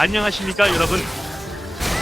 안녕하십니까 여러분.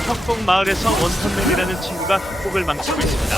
협곡 마을에서 원펀맨이라는 친구가 협곡을 망치고 있습니다.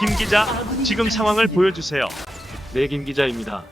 김 기자, 지금 상황을 보여주세요. 네, 김 기자입니다.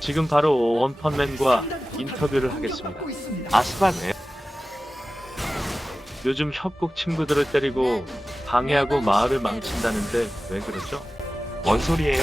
지금 바로 원펀맨과 인터뷰를 하겠습니다. 아스바 왜? 요즘 협곡 친구들을 때리고 방해하고 마을을 망친다는데 왜 그러죠? 뭔 소리예요?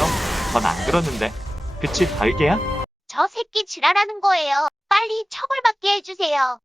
전 안 그러는데. 그치 달개야? 저 새끼 지랄하는 거예요. 빨리 처벌받게 해주세요.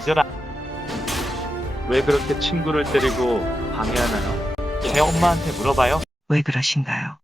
뒤져라. 왜 그렇게 친구를 때리고 방해하나요? 제 엄마한테 물어봐요. 왜 그러신가요?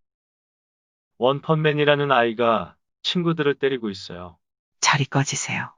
원펀맨이라는 아이가 친구들을 때리고 있어요. 자리 꺼지세요.